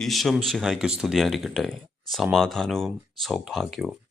ഈശോ ശിഹായ്ക്ക് സ്തുതിയായിരിക്കട്ടെ. സമാധാനവും സൗഭാഗ്യവും.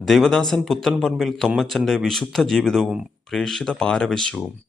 ദേവദാസൻ പുത്തൻപറമ്പിൽ തൊമ്മച്ചന്റെ വിശുദ്ധ ജീവിതവും പ്രേക്ഷിത പാരവശ്യവും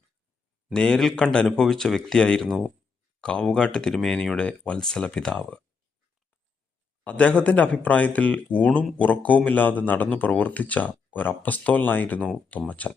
നേരിൽ കണ്ടനുഭവിച്ച വ്യക്തിയായിരുന്നു കാവുകാട്ട് തിരുമേനിയുടെ വത്സല പിതാവ്. അദ്ദേഹത്തിന്റെ അഭിപ്രായത്തിൽ ഊണും ഉറക്കവുമില്ലാതെ നടന്നു പ്രവർത്തിച്ച ഒരപ്പസ്തോലനായിരുന്നു തൊമ്മച്ചൻ.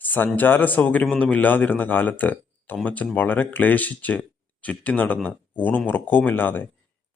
സഞ്ചാര സൗകര്യമൊന്നുമില്ലാതിരുന്ന കാലത്ത് തൊമ്മച്ചൻ വളരെ ക്ലേശിച്ച് ചുറ്റി നടന്ന് ഊണും ഉറക്കവുമില്ലാതെ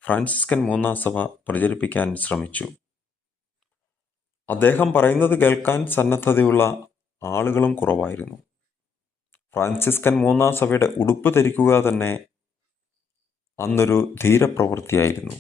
ഫ്രാൻസിസ്കൻ മൂന്നാം സഭ പ്രചരിപ്പിക്കാൻ ശ്രമിച്ചു. അദ്ദേഹം പറയുന്നത് കേൾക്കാൻ സന്നദ്ധതയുള്ള ആളുകളും കുറവായിരുന്നു. ഫ്രാൻസിസ്കൻ മൂന്നാം സഭയുടെ ഉടുപ്പ് ധരിക്കുക തന്നെ അന്നൊരു ധീരപ്രവൃത്തിയായിരുന്നു.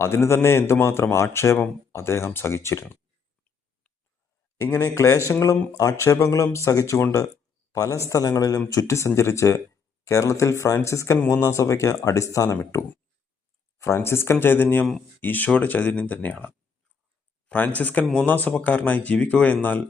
അതിന് തന്നെ എന്തുമാത്രം ആക്ഷേപം അദ്ദേഹം സഹിച്ചിരുന്നു. ഇങ്ങനെ ക്ലേശങ്ങളും ആക്ഷേപങ്ങളും സഹിച്ചുകൊണ്ട് പല സ്ഥലങ്ങളിലും ചുറ്റി സഞ്ചരിച്ച് കേരളത്തിൽ ഫ്രാൻസിസ്കൻ മൂന്നാം സഭയ്ക്ക് അടിസ്ഥാനമിട്ടു. ഫ്രാൻസിസ്കൻ ചൈതന്യം ഈശോയുടെ ചൈതന്യം തന്നെയാണ്. ഫ്രാൻസിസ്കൻ മൂന്നാം സഭക്കാരനായി ജീവിക്കുക എന്നാൽ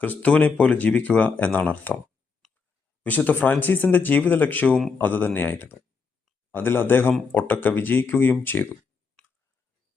ക്രിസ്തുവിനെ പോലെ ജീവിക്കുക എന്നാണ് അർത്ഥം. വിശുദ്ധ ഫ്രാൻസിസിന്റെ ജീവിത ലക്ഷ്യവും അതുതന്നെയായിരുന്നു അതിൽ അദ്ദേഹം ഒട്ടൊക്കെ വിജയിക്കുകയും ചെയ്തു.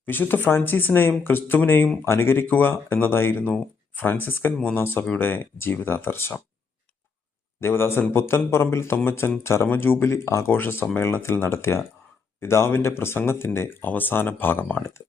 വിശുദ്ധ ഫ്രാൻസിസിനെയും ക്രിസ്തുവിനെയും അനുകരിക്കുക എന്നതായിരുന്നു ഫ്രാൻസിസ്കൻ മൂന്നാം സഭയുടെ ജീവിതാദർശം. ദേവദാസൻ പുത്തൻപറമ്പിൽ തൊമ്മച്ചൻ ചരമജൂബിലി ആഘോഷ സമ്മേളനത്തിൽ നടത്തിയ പിതാവിന്റെ പ്രസംഗത്തിന്റെ അവസാന ഭാഗമാണിത്.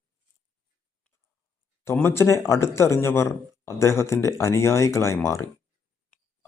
തൊമ്മച്ചനെ അടുത്തറിഞ്ഞവർ അദ്ദേഹത്തിന്റെ അനുയായികളായി മാറി.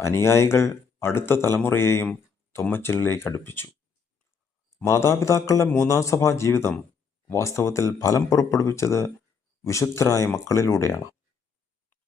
അനുയായികൾ അടുത്ത തലമുറയെയും തൊമ്മച്ചനിലേക്ക് അടുപ്പിച്ചു. മാതാപിതാക്കളുടെ മൂന്നാം സഭാ ജീവിതം വാസ്തവത്തിൽ ഫലം പുറപ്പെടുവിച്ചത് വിശുദ്ധരായ മക്കളിലൂടെയാണ്.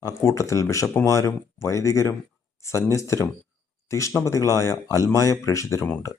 അക്കൂട്ടത്തിൽ ബിഷപ്പുമാരും വൈദികരും സന്യസ്തരും തീക്ഷ്ണമതികളായ അൽമായ പ്രേക്ഷിതരുമുണ്ട്.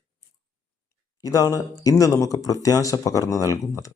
ഇതാണ് ഇന്ന് നമുക്ക് പ്രത്യാശ പകർന്നു നൽകുന്നത്.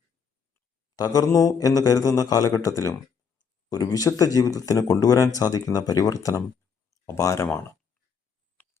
തകർന്നു എന്ന് കരുതുന്ന കാലഘട്ടത്തിലും ഒരു വിശുദ്ധ ജീവിതത്തിന് കൊണ്ടുവരാൻ സാധിക്കുന്ന പരിവർത്തനം അപാരമാണ്.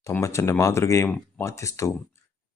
തൊമ്മച്ചന്റെ മാതൃകയും മാധ്യസ്ഥവും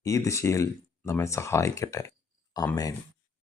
ഈ ദിശയിൽ നമ്മെ സഹായിക്കട്ടെ. അമ്മേൻ